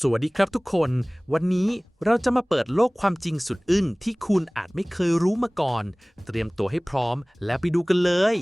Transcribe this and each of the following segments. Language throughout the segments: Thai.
สวัสดีครับทุกคน วันนี้เราจะมาเปิดโลกความจริงสุดอึ้งที่คุณอาจไม่เคยรู้มาก่อน เตรียมตัวให้พร้อมแล้วไปดูกันเลย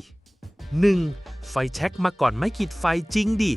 1. ไฟแช็กมาก่อนไม้ขีดไฟจริงดิ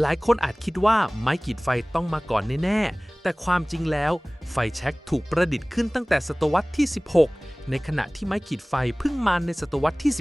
หลายคนอาจคิดว่าไม้ขีดไฟต้องมาก่อนแน่ๆ แต่ความจริงแล้ว ไฟแช็กถูกประดิษฐ์ขึ้นตั้งแต่ศตวรรษที่ 16 ในขณะที่ไม้ขีดไฟเพิ่งมาในศตวรรษที่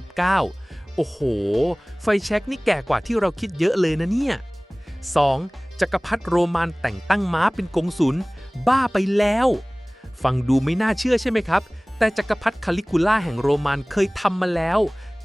19 โอ้โห ไฟแช็กนี่แก่กว่าที่เราคิดเยอะเลยนะเนี่ย 2. จักรพรรดิโรมันแต่งตั้งม้าเป็นกงสุล บ้าไปแล้ว ฟังดูไม่น่าเชื่อใช่ไหมครับ แต่จักรพรรดิคาลิกูล่าแห่งโรมันเคยทำมาแล้ว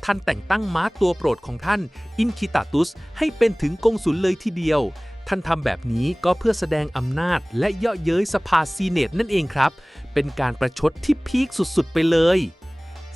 ท่านแต่งตั้งม้าตัวโปรดของท่าน อินคิตาตุส ให้เป็นถึงกงสุลเลยทีเดียว ท่านทำแบบนี้ก็เพื่อแสดงอำนาจ และเยาะเย้ยสภาซีเนตนั่นเองครับ เป็นการประชดที่พีคสุดๆไปเลย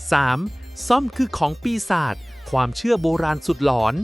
3. ซ่อมคือของปีศาจความเชื่อโบราณสุดหลอน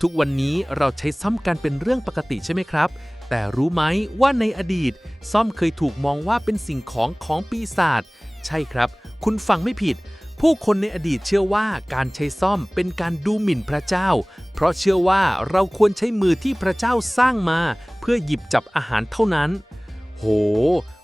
ทุกวันนี้เราใช้ซ่อมกันเป็นเรื่องปกติใช่ไหมครับ แต่รู้ไหมว่าในอดีต ซ่อมเคยถูกมองว่าเป็นสิ่งของของปีศาจใช่ครับ คุณฟังไม่ผิด ผู้คนในอดีตเชื่อว่าการใช้ซ่อมเป็นการดูหมิ่นพระเจ้า เพราะเชื่อว่าเราควรใช้มือที่พระเจ้าสร้างมา เพื่อหยิบจับอาหารเท่านั้น โห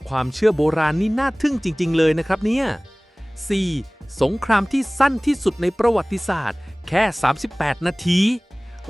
ความเชื่อโบราณนี่น่าทึ่งจริง ๆ เลยนะครับเนี่ย 4. สงครามที่สั้นที่สุดในประวัติศาสตร์ แค่ 38 นาที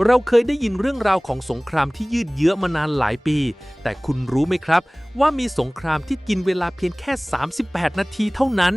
เราเคยได้ยินเรื่องราวของสงครามที่ยืดเยื้อมานานหลายปี แต่คุณรู้ไหมครับ ว่ามีสงครามที่กินเวลาเพียงแค่ 38 นาทีเท่านั้น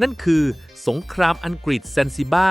นั่นคือสงครามอังกฤษเซนซิบา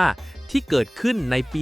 ที่เกิดขึ้นในปี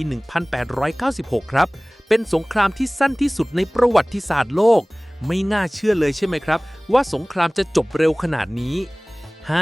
1896 ครับ เป็นสงครามที่สั้นที่สุดในประวัติศาสตร์โลก ไม่น่าเชื่อเลยใช่ไหมครับ ว่าสงครามจะจบเร็วขนาดนี้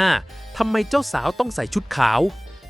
5. ทำไมเจ้าสาวต้องใส่ชุดขาว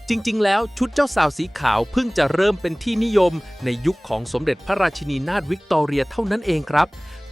จริง ๆ แล้วชุดเจ้าสาวสีขาวเพิ่งจะเริ่มเป็นที่นิยมในยุคของสมเด็จพระราชินีนาถวิกตอเรียเท่านั้นเองครับ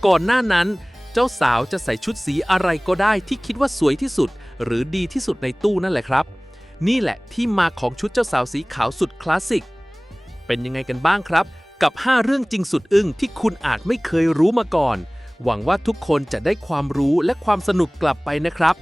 ก่อนหน้านั้น เจ้าสาวจะใส่ชุดสีอะไรก็ได้ที่คิดว่าสวยที่สุด หรือดีที่สุดในตู้นั่นแหละครับ นี่แหละที่มาของชุดเจ้าสาวสีขาวสุดคลาสสิก เป็นยังไงกันบ้างครับ กับ 5 เรื่องจริงสุดอึ้งที่คุณอาจไม่เคยรู้มาก่อน หวังว่าทุกคนจะได้ความรู้และความสนุกกลับไปนะครับ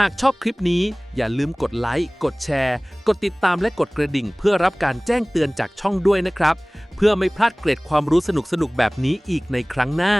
หากชอบคลิปนี้อย่าลืมกดไลค์ กดแชร์ กดติดตามและกดกระดิ่ง เพื่อรับการแจ้งเตือนจากช่องด้วยนะครับ เพื่อไม่พลาดเกร็ดความรู้สนุกๆแบบนี้อีกในครั้งหน้า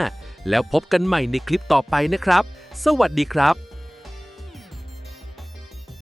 แล้วพบกันใหม่ในคลิปต่อไปนะครับ สวัสดีครับ